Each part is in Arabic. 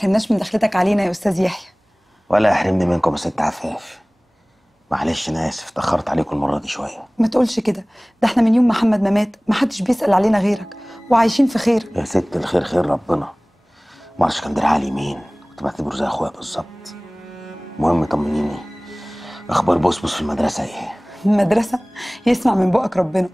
يحرمناش من دخلتك علينا يا أستاذ يحيى. ولا يحرمني منكم يا ست عفاف. معلش أنا آسف اتاخرت عليكم المرة دي شوية. ما تقولش كده. ده إحنا من يوم محمد ما مات ما حدش بيسأل علينا غيرك وعايشين في خير. يا ست الخير خير ربنا. معرفش كان دراعي اليمين كنت بعتبره زي أخويا بالظبط. المهم طمنيني. أخبار بوسبوس في المدرسة إيه؟ المدرسة؟ يسمع من بقك ربنا.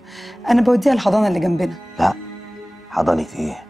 أنا بوديها الحضانة اللي جنبنا. لا. حضانة إيه؟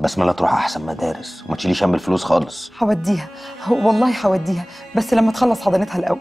بسمله تروح أحسن مدارس. وما تشيليش هم الفلوس خالص. هوديها. هو والله هوديها. بس لما تخلص حضانتها الأول.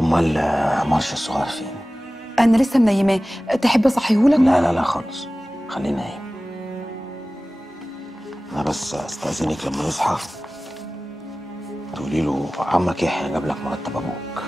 أمال آه، مارش الصغير فين؟ أنا لسه منيماه. تحب اصحيهولك لا لا لا خالص. خليه نايم. أنا بس أستأذنك لما يصحى تقولي له عمك يحيى جاب لك مرتب أبوك.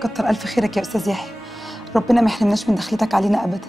كتر ألف خيرك يا أستاذ يحيى. ربنا ما يحرمناش من دخلتك علينا ابدا.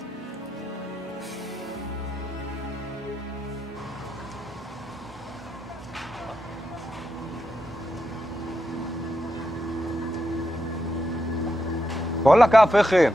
بقول لك إيه فخم؟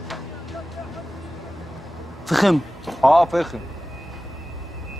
فخم. آه فخم.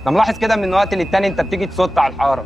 أنا ملاحظ كده من وقت للتاني انت بتيجي تصوت على الحارة.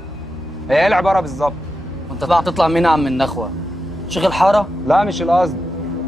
هي إيه العبارة بالظبط؟ وانت بقى هتطلع مين يا عم النخوة. شيخ الحارة؟ لا مش القصد.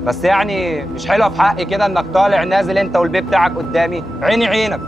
بس يعني مش حلوة في حقي كده انك طالع نازل انت والبيت بتاعك قدامي. عيني عينك.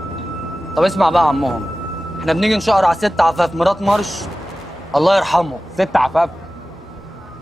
طب اسمع بقى عمهم. إحنا بنيجي نشقر على ست عفاف. مرات مرش الله يرحمه. ست عفاف؟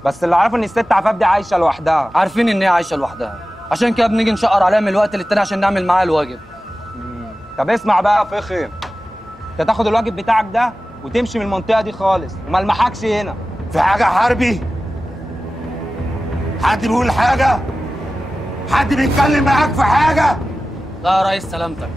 بس اللي اعرفه إن الست عفاف دي عايشة لوحدها. عارفين إن هي عايشة لوحدها. عشان كده بنيجي نشقر عليها من الوقت للتاني عشان نعمل معاها الواجب. طب اسمع بقى فخم انت تاخد الواجب بتاعك ده وتمشي من المنطقة دي خالص. وما المحكش هنا. في حاجة حربي؟ حد بيقول حاجة؟ حد بيتكلم معاك في حاجة؟ لا يا ريس سلامتك.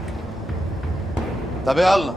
طب يلا.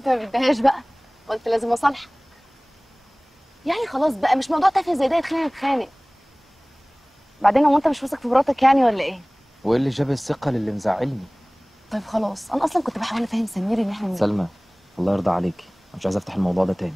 قلت ما بديهاش بقى. قلت لازم اصالحك. يعني خلاص بقى مش موضوع تافه زي ده يتخانق نتخانق بعدين هو انت مش واثق في مراتك يعني ولا إيه؟ وإيه اللي جاب الثقة للي مزعلني؟ طيب خلاص أنا أصلا كنت بحاول أفهم سمير إن إحنا سلمى الله يرضى عليكي مش عايز أفتح الموضوع ده تاني.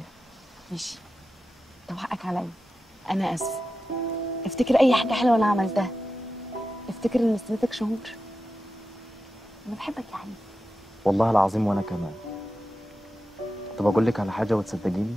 ماشي. طب حقك عليا. أنا آسف. افتكر أي حاجة حلوة أنا عملتها؟ افتكر إن استنيتك شهور؟ أنا بحبك يا حبيبي والله العظيم وأنا كمان. طب أقول لك على حاجة وتصدقيني؟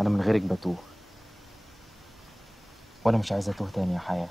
أنا من غيرك بتوه. وأنا مش عايز أتوه تاني يا حياة.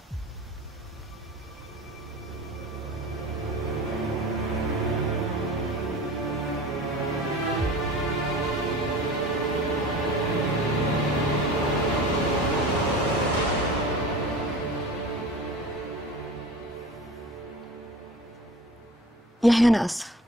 يحيى أنا آسفة.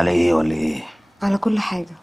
على إيه ولا إيه؟ على كل حاجة.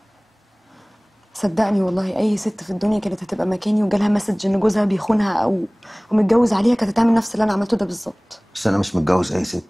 صدقني والله أي ست في الدنيا كانت هتبقى مكاني وجالها مسج إن جوزها بيخونها أو ومتجوز عليها كانت هتعمل نفس اللي أنا عملته ده بالظبط. بس أنا مش متجوز أي ست.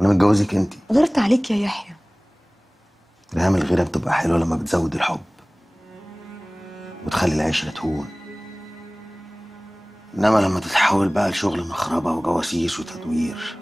أنا متجوزك أنت. غيرت عليك يا يحيى. ريهام الغيرة بتبقى حلوة لما بتزود الحب. وتخلي العشره تهون إنما لما تتحول بقى لشغل مخربة وجواسيس وتدوير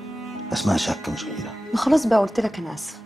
أسمها شك مش غيرة. ما خلاص بقى قلت لك أنا آسفة.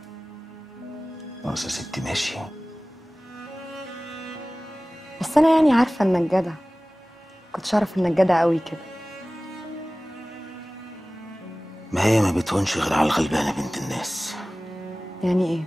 يا ستي ماشي. بس أنا يعني عارفة انك جدع كنتش اعرف انك جدع قوي كده. ما هي ما بتهونش غير على الغلبانة بنت الناس. يعني إيه؟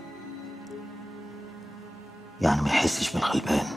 يعني ما يحسش بالغلبان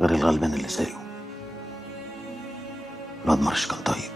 غير الغلبان اللي زيه. الواد مرش كان طيب.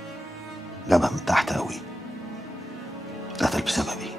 جابها من تحت قوي. اتقتل بسببي.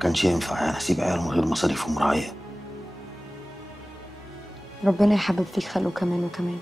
كانش ينفع. يعني اسيب عيال من غير مصاريف ومراعيه ربنا يحبب فيك خلقه كمان وكمان.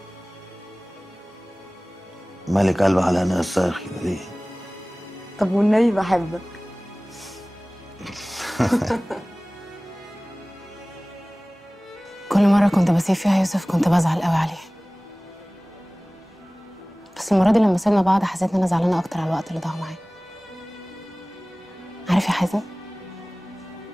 مالك قلب على ناس صاخي ليه طب والنبي بحبك كل مرة كنت بسيب فيها يوسف كنت بزعل قوي عليه. بس المرة دي لما سيبنا بعض حسيت إن أنا زعلانة أكتر على الوقت اللي ضاع معايا. عارف يا حازم؟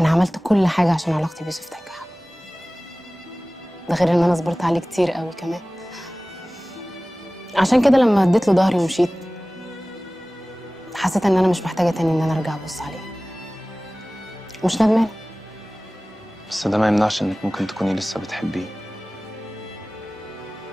أنا عملت كل حاجة عشان علاقتي بيوسف تنجح. ده غير إن أنا صبرت عليه كتير قوي كمان. عشان كده لما اديت له ظهري ومشيت حسيت إن أنا مش محتاجة تاني إن أنا أرجع أبص عليه. مش ندمانه بس ده ما يمنعش إنك ممكن تكوني لسه بتحبيه.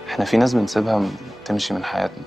إحنا في ناس بنسيبها تمشي من حياتنا.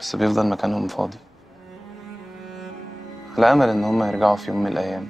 بس بيفضل مكانهم فاضي. على امل إن هم يرجعوا في يوم من الأيام.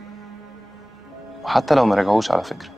وحتى لو ما رجعوش على فكرة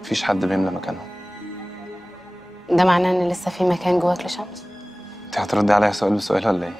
مفيش حد بيملى مكانهم. ده معناه إن لسه في مكان جواك لشمس؟ أنت هتردي عليا سؤال بسؤال ولا إيه؟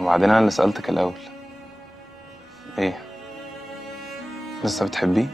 وبعدين أنا اللي سألتك الأول. إيه؟ لسه بتحبيه؟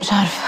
مش عارفة.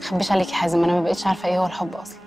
مخبيش عليك يا حازم أنا ما بقتش عارفة إيه هو الحب أصلا.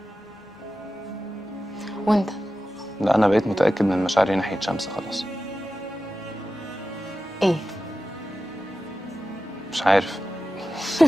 وأنت؟ لا أنا بقيت متأكد من مشاعري ناحية شمس خلاص. إيه؟ مش عارف.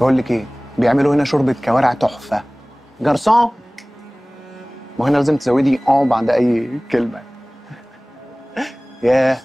بقول لك إيه بيعملوا هنا شوربة كوارع تحفة. جرسون ما هنا لازم تزودي آه بعد أي كلمة. ياه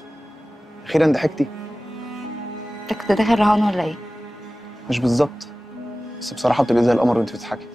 أخيرا ضحكتي؟ انت كنت داخل رهان ولا إيه؟ مش بالظبط. بس بصراحة بتبقي زي القمر وانت بتضحكي.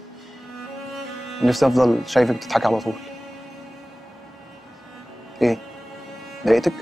نفسي أفضل شايفك بتضحكي على طول. إيه؟ ضايقتك؟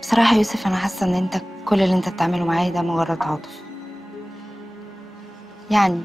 بصراحة يا يوسف أنا حاسة إن أنت كل اللي أنت بتعمله معايا ده مجرد عاطف. يعني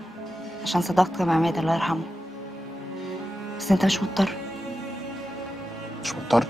عشان صداقتك مع عماد الله يرحمه. بس أنت مش مضطر. مش مضطر؟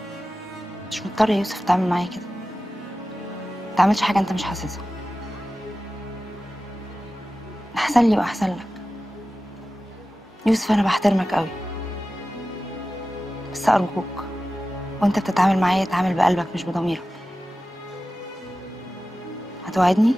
مش مضطر يا يوسف تعمل معايا كده. متعملش حاجة أنت مش حاسسها. أحسن لي وأحسن لك. يوسف أنا بحترمك قوي بس أرجوك وأنت بتتعامل معايا تعامل بقلبك مش بضميرك. هتوعدني؟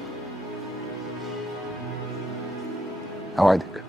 أوعدك.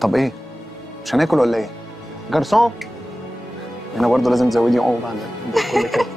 طب إيه؟ مش هناكل ولا إيه؟ جرسون! هنا برضه لازم تزودي آه بعد كل كده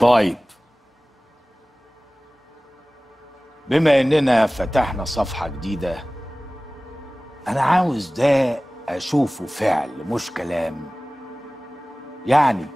طيب. بما إننا فتحنا صفحة جديدة أنا عاوز ده أشوفه فعل مش كلام. يعني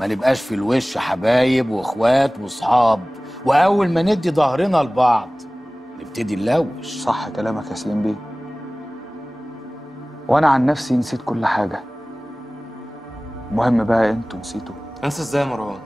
ما نبقاش في الوش حبايب وإخوات واصحاب وأول ما ندي ظهرنا لبعض نبتدي نلوش. صح كلامك يا سليم بيه. وأنا عن نفسي نسيت كل حاجة. المهم بقى أنتوا نسيتوا. أنسى إزاي يا مروان؟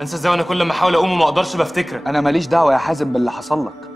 انسى إزاي وأنا كل ما احاول اقوم وما أقدرش بفتكرك أنا ماليش دعوة يا حازم باللي حصل لك.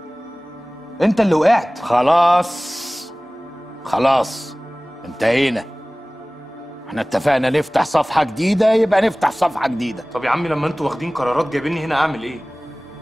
انت اللي وقعت. خلاص. خلاص. انتهينا إحنا اتفقنا نفتح صفحة جديدة يبقى نفتح صفحة جديدة. طب يا عمي لما أنتوا واخدين قرارات جايبيني هنا اعمل إيه؟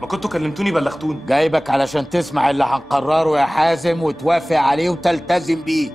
ما كنتوا كلمتوني بلغتوني. جايبك علشان تسمع اللي هنقرره يا حازم وتوافق عليه وتلتزم بيه.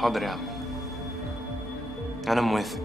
حاضر يا عمي أنا موافق.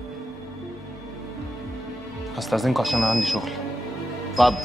هستأذنكم عشان أنا عندي شغل. اتفضل.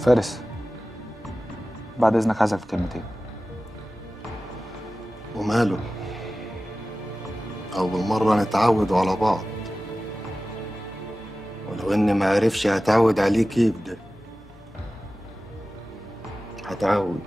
فارس بعد إذنك عايزك في كلمتين. وماله؟ أول مرة نتعود على بعض. ولو إني ما عرفش هتعود عليه كيف ده هتعود.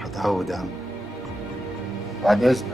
هتعود يا عم. بعد إذنك.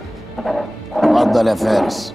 اتفضل يا فارس.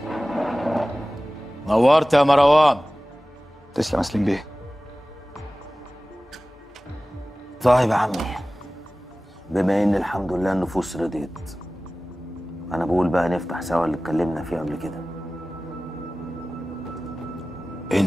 نورت يا مروان. تسلم يا سليم بيه. طيب يا عمي بما إن الحمد لله النفوس رضيت أنا بقول بقى نفتح سوا اللي اتكلمنا فيه قبل كده.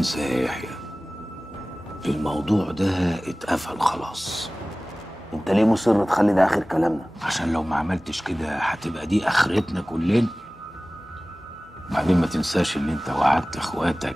انسى يا يحيى. الموضوع ده اتقفل خلاص. انت ليه مصر تخلي ده آخر كلامنا؟ عشان لو ما عملتش كده هتبقى دي آخرتنا كلنا. بعدين ما تنساش إن أنت وعدت إخواتك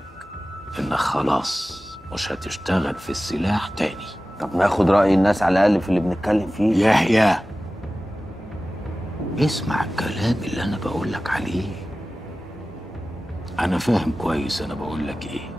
انك خلاص مش هتشتغل في السلاح تاني. طب ناخد رأي الناس على الأقل في اللي بنتكلم فيه. يحيى. اسمع الكلام اللي أنا بقول لك عليه. أنا فاهم كويس أنا بقول لك إيه.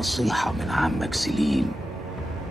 ونصيحة من عمك سليم.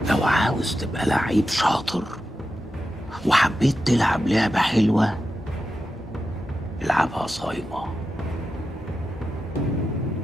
لو عاوز تبقى لعيب شاطر وحبيت تلعب لعبة حلوة العبها صايمة.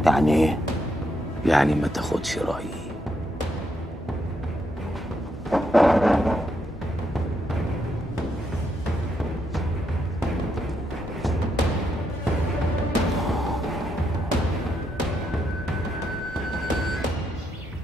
يعني إيه؟ يعني ما تاخدش رأيي.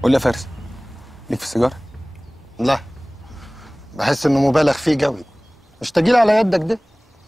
قول لي يا فارس ليك في السيجارة؟ لا بحس إنه مبالغ فيه قوي. مش تجيل على يدك ده؟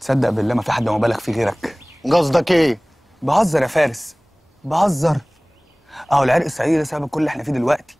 تصدق بالله ما في حد مبالغ فيه غيرك. قصدك إيه؟ بهزر يا فارس بهزر. أهو العرق الصعيدي ده سبب كل اللي إحنا فيه دلوقتي.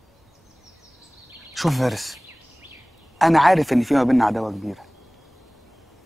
شوف فارس أنا عارف إن في ما بيننا عداوة كبيرة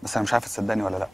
بس أنا مش عارف تصدقني ولا لأ.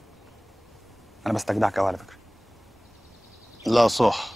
أنا بستجدعك قوي على فكرة. لا صح.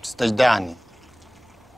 بتستجدعني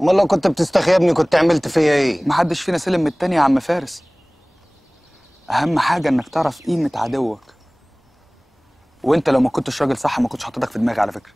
أمال لو كنت بتستخيبني كنت عملت فيا إيه؟ محدش فينا سلم من التاني يا عم فارس. أهم حاجة إنك تعرف قيمة عدوك. وأنت لو ما كنتش راجل صح ما كنتش حاططك في دماغي على فكرة.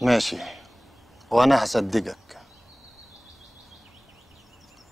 ماشي. وأنا هصدقك.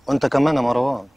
وأنت كمان يا مروان.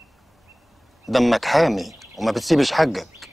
دمك حامي وما بتسيبش حقك.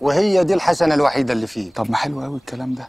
وهي دي الحسنة الوحيدة اللي فيك. طب ما حلو قوي الكلام ده.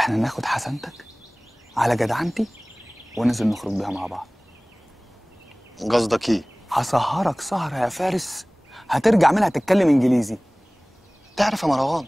إحنا ناخد حسنتك على جدعنتي وننزل نخرج بيها مع بعض. قصدك إيه؟ هسهرك سهرة يا فارس. هترجع منها تتكلم انجليزي. تعرف يا مروان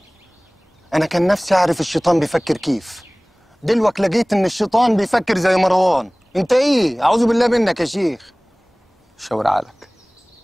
أنا كان نفسي أعرف الشيطان بيفكر كيف. دلوك لقيت إن الشيطان بيفكر زي مروان. أنت إيه؟ أعوذ بالله منك يا شيخ. شاور عقلك.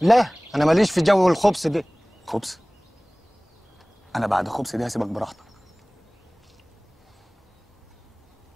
لا أنا ماليش في جو الخبز ده. خبز أنا بعد خبز دي هسيبك براحتك.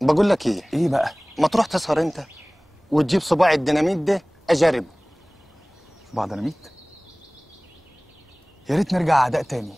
بقول لك إيه؟ إيه بقى؟ ما تروح تسهر أنت وتجيب صباع الديناميت ده اجربه صباع ديناميت؟ يا ريت نرجع أعداء تاني.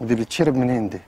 دي بتشرب منين دي؟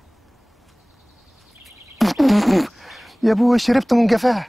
يا أبوي شربت من جفاه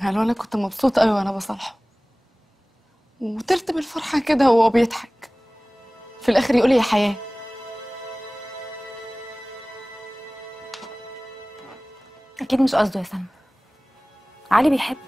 يعني أنا كنت مبسوطه قوي وأنا بصالحة. وطرت من الفرحه كده وهو بيضحك. في الآخر يقول لي يا حياة. أكيد مش قصده يا سلمى. علي بيحبك.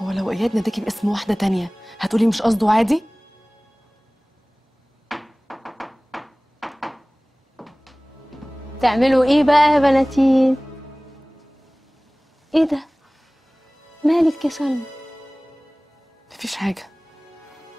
هو لو اياد ناداكي باسم واحدة تانية هتقولي مش قصده عادي؟ تعملوا إيه بقى يا بناتين؟ إيه ده؟ مالك يا سلمى؟ مفيش حاجة.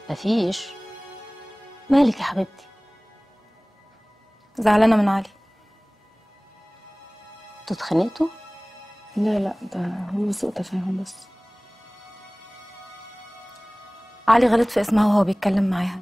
مفيش؟ مالك يا حبيبتي؟ زعلانة من علي. أنتوا اتخانقتوا؟ لا لا ده هو سوء تفاهم بس. علي غلط في اسمها وهو بيتكلم معاها.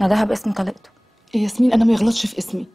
ناداها باسم طليقته ياسمين؟ أنا ما يغلطش في اسمي.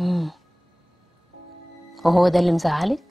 امم وهو ده اللي مزعلك؟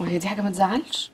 وهي دي حاجة ما تزعلش؟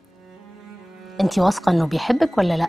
انتي واثقة انه بيحبك ولا لا؟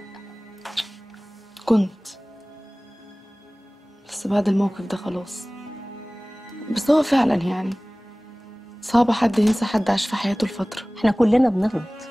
كنت. بس بعد الموقف ده خلاص. بس هو فعلا يعني صعب حد ينسى حد عاش في حياته لفترة. إحنا كلنا بنغلط.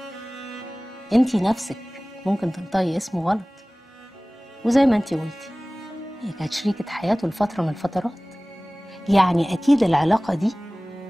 انتي نفسك ممكن تنطقي اسمه غلط. وزي ما انتي قلتي هي كانت شريكة حياته لفترة من الفترات. يعني أكيد العلاقة دي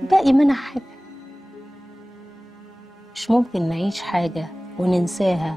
باقي منها حاجة. مش ممكن نعيش حاجة وننساها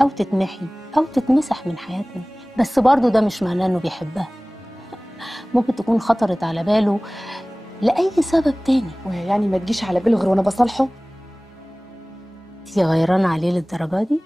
أو تتمحي أو تتمسح من حياتنا. بس برضو ده مش معناه إنه بيحبها. ممكن تكون خطرت على باله لأي سبب تاني. وهي يعني ما تجيش على باله غير وأنا بصالحه؟ تيجي غيرانة عليه للدرجة دي؟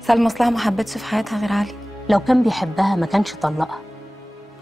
سلمى أصلها ما حبتش في حياتها غير علي. لو كان بيحبها ما كانش طلقها.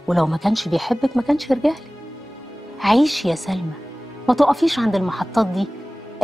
ولو ما كانش بيحبك ما كانش رجالك عيشي يا سلمى. ما تقفيش عند المحطات دي.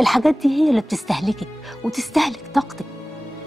الحاجات دي هي اللي بتستهلكك وتستهلك طاقتك.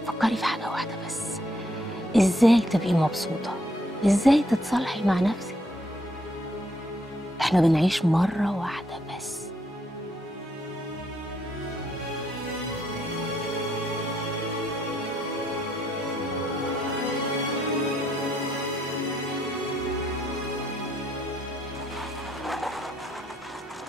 فكري في حاجة واحدة بس. إزاي تبقي مبسوطة؟ إزاي تتصالحي مع نفسك؟ إحنا بنعيش مرة واحدة بس.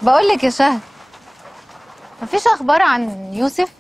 بقول لك يا شهد مفيش أخبار عن يوسف؟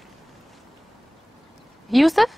يوسف؟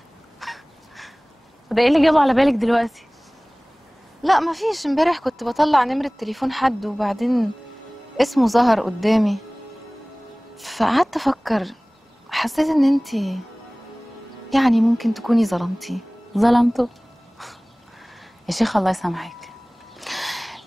وده إيه اللي جابه على بالك دلوقتي؟ لا مفيش. امبارح كنت بطلع نمرة تليفون حد وبعدين اسمه ظهر قدامي. فقعدت أفكر حسيت إن انتي يعني ممكن تكوني ظلمتيه. ظلمته؟ يا شيخ الله يسامحك.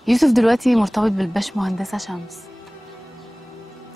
يوسف دلوقتي مرتبط بالباش مهندسة شمس.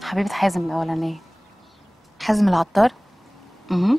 حبيبة حازم الأولانية. حازم العطار. أها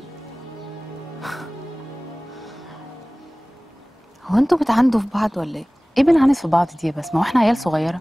هو أنتوا بتعندوا في بعض ولا إيه؟ إيه بنعاند في بعض دي بس ما هو إحنا عيال صغيرة.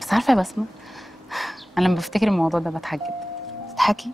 بس عارفة يا بسمة؟ أنا لما بفتكر الموضوع ده بضحك جدا. تضحكي؟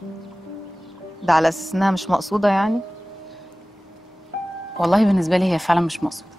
ده على أساس إنها مش مقصودة يعني؟ والله بالنسبة لي هي فعلا مش مقصودة.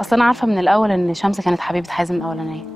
أصل أنا عارفة من الأول إن شمس كانت حبيبة حازم الأولانية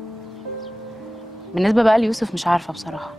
بالنسبة بقى ليوسف مش عارفة بصراحة.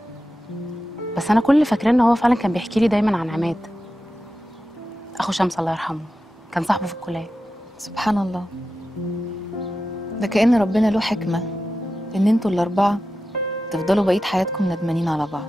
بس أنا كل اللي فاكراه إن هو فعلا كان بيحكي لي دايما عن عماد. أخو شمس الله يرحمه. كان صاحبه في الكلية. سبحان الله. ده كأن ربنا له حكمة إن أنتوا الأربعة تفضلوا بقية حياتكم ندمانين على بعض.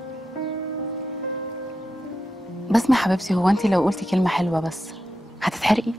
بسمة يا حبيبتي هو أنت لو قلتي كلمة حلوة بس هتتحرقي؟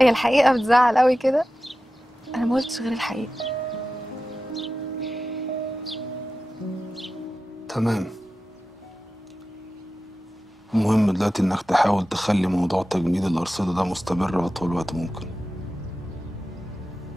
هي الحقيقة بتزعل قوي كده؟ أنا ما قلتش غير الحقيقة. تمام. المهم دلوقتي إنك تحاول تخلي موضوع تجميد الأرصدة ده مستمر أطول وقت ممكن.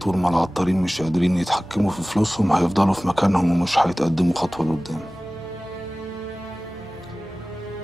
طول ما العطارين مش قادرين يتحكموا في فلوسهم هيفضلوا في مكانهم ومش هيتقدموا خطوة لقدام.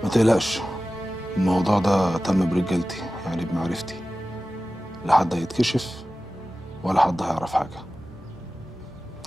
ما تقلقش الموضوع ده تم برجالتي يعني بمعرفتي. لا حد هيتكشف ولا حد هيعرف حاجة.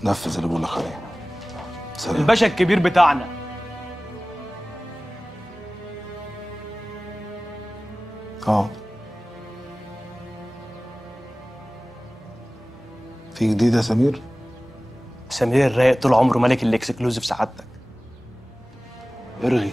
نفذ اللي بقولك عليه. سلام. الباشا الكبير بتاعنا. آه. في جديد يا سمير؟ سمير الرايق طول عمره ملك الإكسكلوزيف سعادتك. ارغي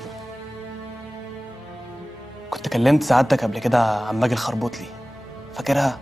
كنت كلمت سعادتك قبل كده عن ماجي الخربوطلي فاكرها؟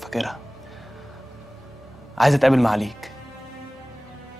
فاكرها. عايز أتقابل مع عليك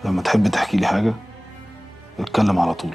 لما تحب تحكي لي حاجة اتكلم على طول.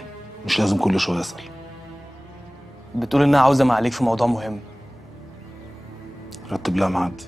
مش لازم كل شوية أسأل. بتقول إنها عاوزة مع عليك في موضوع مهم. رتب لها ميعاد.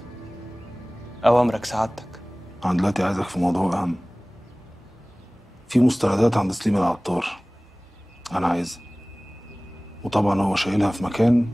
اوامرك سعادتك. أنا دلوقتي عايزك في موضوع أهم. في مستندات عند سليم العطار. أنا عايزها. وطبعا هو شايلها في مكان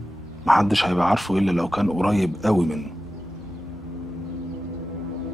محدش هيبقى عارفه إلا لو كان قريب قوي منه.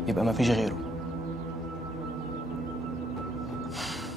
يبقى مفيش غيره.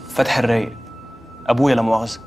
فتحي الرايق. أبويا لا مؤاخذة.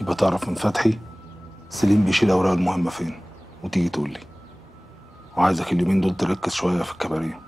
يبقى تعرف من فتحي سليم بيشيل أوراق المهمة فين؟ وتيجي تقول لي. وعايزك اليومين دول تركز شوية في الكباريه.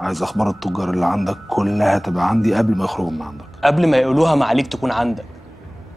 عايز أخبار التجار اللي عندك كلها تبقى عندي قبل ما يخرجوا من عندك. قبل ما يقولوها مع عليك تكون عندك.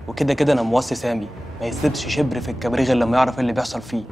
وكده كده أنا موصي سامي. ما يسيبش شبر في الكباريه غير لما يعرف إيه اللي بيحصل فيه.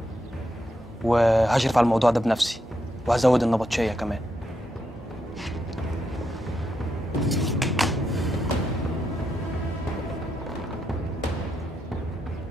وهشرف على الموضوع ده بنفسي. وهزود النبطشية كمان.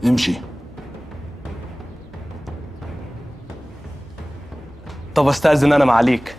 امشي. طب أستأذن أنا مع عليك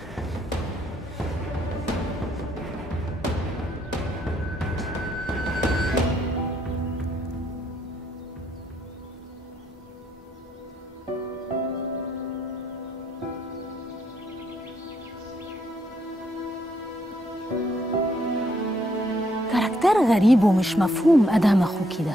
كاركتر غريب ومش مفهوم ادهم أخوكي ده.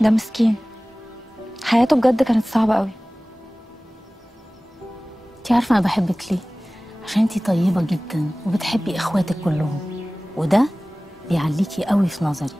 ده مسكين. حياته بجد كانت صعبة قوي. انت عارفة أنا بحبك ليه؟ عشان انت طيبة جدا وبتحبي إخواتك كلهم وده بيعليكي قوي في نظري.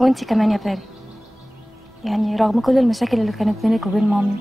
وانتي كمان يا باري. يعني رغم كل المشاكل اللي كانت بينك وبين مامي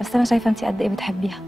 بس أنا شايفة انتي قد إيه بتحبيها.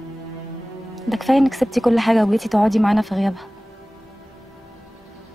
ده كفاية إنك سبتي كل حاجة وجيتي تقعدي معانا في غيابها.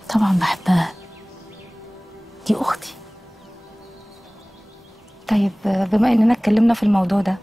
طبعا بحبها. دي أختي. طيب بما إننا اتكلمنا في الموضوع ده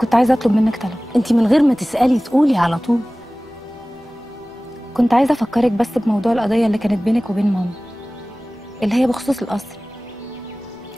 كنت عايزة أطلب منك طلب. انت من غير ما تسألي تقولي على طول. كنت عايزة أفكرك بس بموضوع القضية اللي كانت بينك وبين ماما اللي هي بخصوص القصر.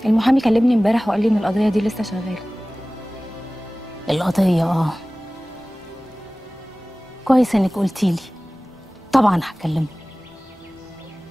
المحامي كلمني امبارح وقال لي إن القضية دي لسه شغالة. القضية آه. كويس إنك قلتي لي. طبعا هكلمه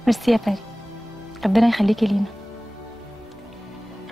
ميرسي يا باري ربنا يخليكي لينا.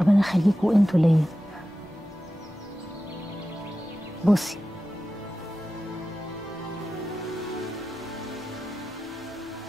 ربنا يخليكوا أنتوا ليا. بصي.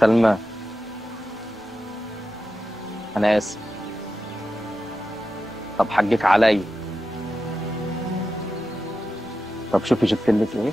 سلمى. أنا آسف. طب حقك عليا. طب شوفي جبت لك إيه؟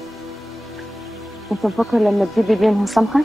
أنت مفكر لما تجيبي بيهم هسامحك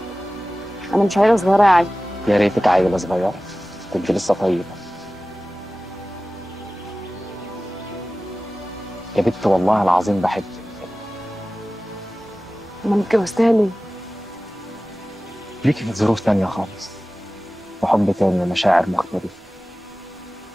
أنا مش عيلة صغيرة يا علي. يا ريتك عيلة صغيرة. كنت لسه طيبة. يا بنت والله العظيم بحبك. أنا متجوزتها ليه ليكي في ظروف تانية خالص. وحب تاني ومشاعر مختلفة.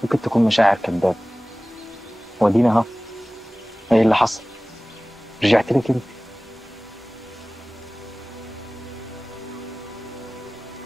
ممكن تكون مشاعر كدابة ودينا اهو إيه اللي حصل؟ رجعت لك أنت.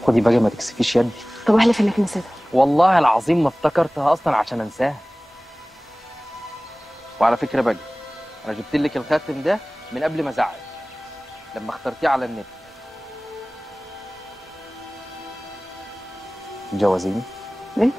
خدي بقى ما تكسفيش يدي طب أحلف إنك نسيتها. والله العظيم ما افتكرتها أصلا عشان أنساها. وعلى فكرة بقى أنا جبت لك الخاتم ده من قبل ما ازعل لما اخترتيه على النت. تجوزيني ليه؟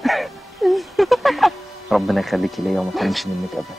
ربنا يخليكي ليا وما تحرمش منك ابدا.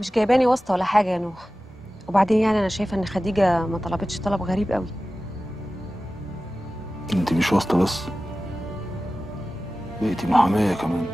مش جايباني واسطة ولا حاجة يا نوح. وبعدين يعني أنا شايفة إن خديجة ما طلبتش طلب غريب قوي. مش واسطة بس. بقيتي محامية كمان.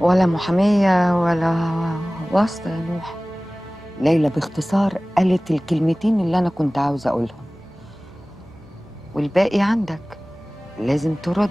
ولا محامية ولا واسطة يا نوح. ليلى باختصار قالت الكلمتين اللي أنا كنت عاوزة أقولهم. والباقي عندك. لازم ترد.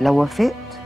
لو وافقت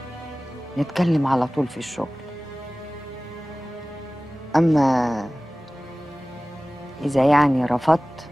نتكلم على طول في الشغل. أما إذا يعني رفضت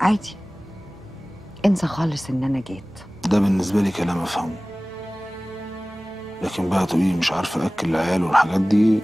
عادي. انسى خالص إن أنا جيت. ده بالنسبة لي كلام أفهمه لكن بقى تقولي مش عارفة أكل العيال والحاجات دي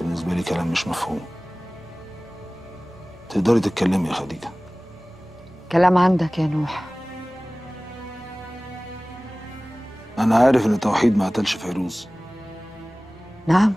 بالنسبة لي كلام مش مفهوم. تقدري تتكلمي يا خديجة. كلام عندك يا نوح. أنا عارف إن توحيد ما قتلش فيروز. نعم.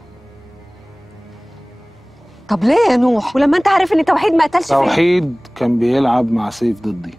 طب ليه يا نوح؟ ولما انت عارف ان توحيد ما قتلش؟ توحيد كان بيلعب مع سيف ضدي.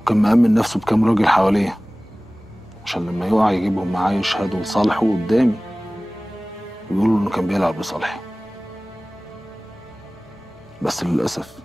وكان مأمن نفسه بكام راجل حواليه. عشان لما يقع يجيبهم معاه يشهدوا لصالحه قدامي. ويقولوا إنه كان بيلعب لصالحي. بس للأسف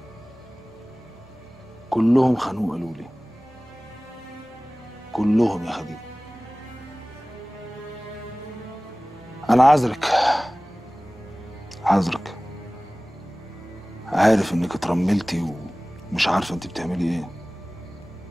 كلهم خانوه قالوا لي. كلهم يا خديجة. أنا عذرك عذرك عارف إنك اترملتي ومش عارفة أنت بتعملي إيه.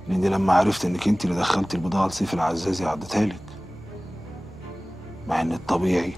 لأني لما عرفت إنك أنت اللي دخلتي البضاعة لسيف العزازي عديتها لك. مع إن الطبيعي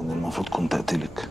إن المفروض كنت أقتلك.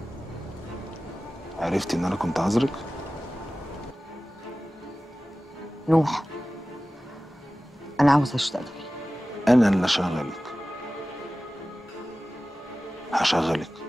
عرفتي إن أنا كنت عذرك نوح أنا عاوزة أشتغل. أنا اللي أشغلك. هشغلك.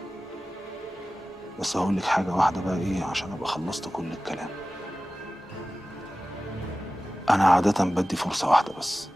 بس هقول لك حاجة واحدة بقى إيه عشان أبقى خلصت كل الكلام. أنا عادة بدي فرصة واحدة بس.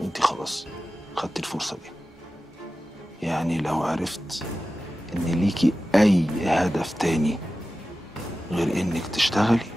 وأنتي خلاص خدتي الفرصة دي. يعني لو عرفت إن ليكي أي هدف تاني غير إنك تشتغلي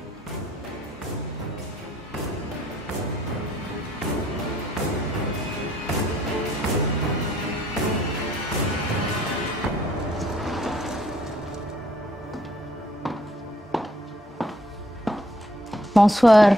بونسوار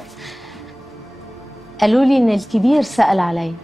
قالوا لي إن الكبير سأل عليا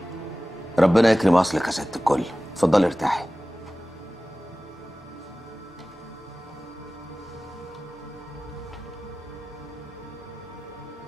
ربنا يكرم أصلك يا ست الكل. اتفضلي ارتاحي.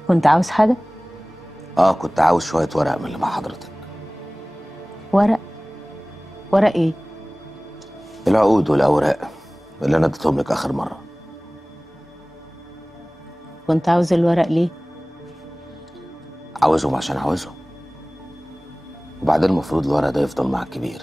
كنت عاوز حاجة؟ آه كنت عاوز شوية ورق من اللي مع حضرتك. ورق؟ ورق إيه؟ العقود والأوراق اللي أنا اديتهم لك آخر مرة. كنت عاوز الورق ليه؟ عاوزهم عشان عاوزهم. وبعدين المفروض الورق ده يفضل مع الكبير.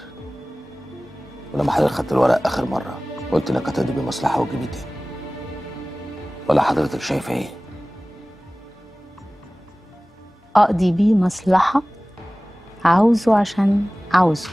ولما حضرتك خدت الورق آخر مرة قلت لك هتقضي بيه مصلحة وتجيبيه تاني. ولا حضرتك شايفه إيه؟ أقضي بيه مصلحة عاوزه عشان عاوزه.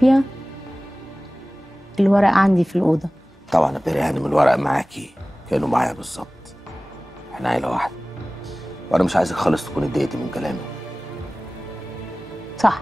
بيا الورق عندي في الأوضة. طبعا بيري هانم الورق معاكي. كانوا معايا بالظبط. إحنا عيله واحدة وأنا مش عايزك خالص تكون اتضايقتي من كلامي. صح.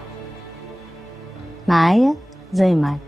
معايا زي معاك.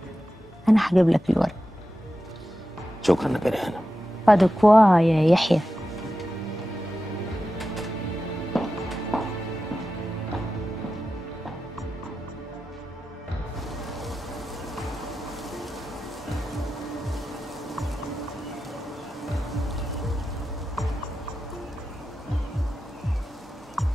أنا هجيب لك الورق. شكرا يا بيري هانم بعد كوا يا يحيى.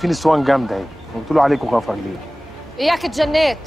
في نسوان جامدة اهي قلت له عليكم غفر ليه إياك اتجنيت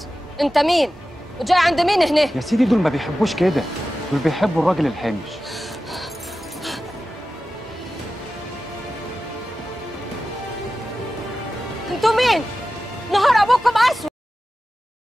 أنت مين؟ وجاي عند مين هنا؟ يا سيدي دول ما بيحبوش كده. دول بيحبوا الراجل الحنش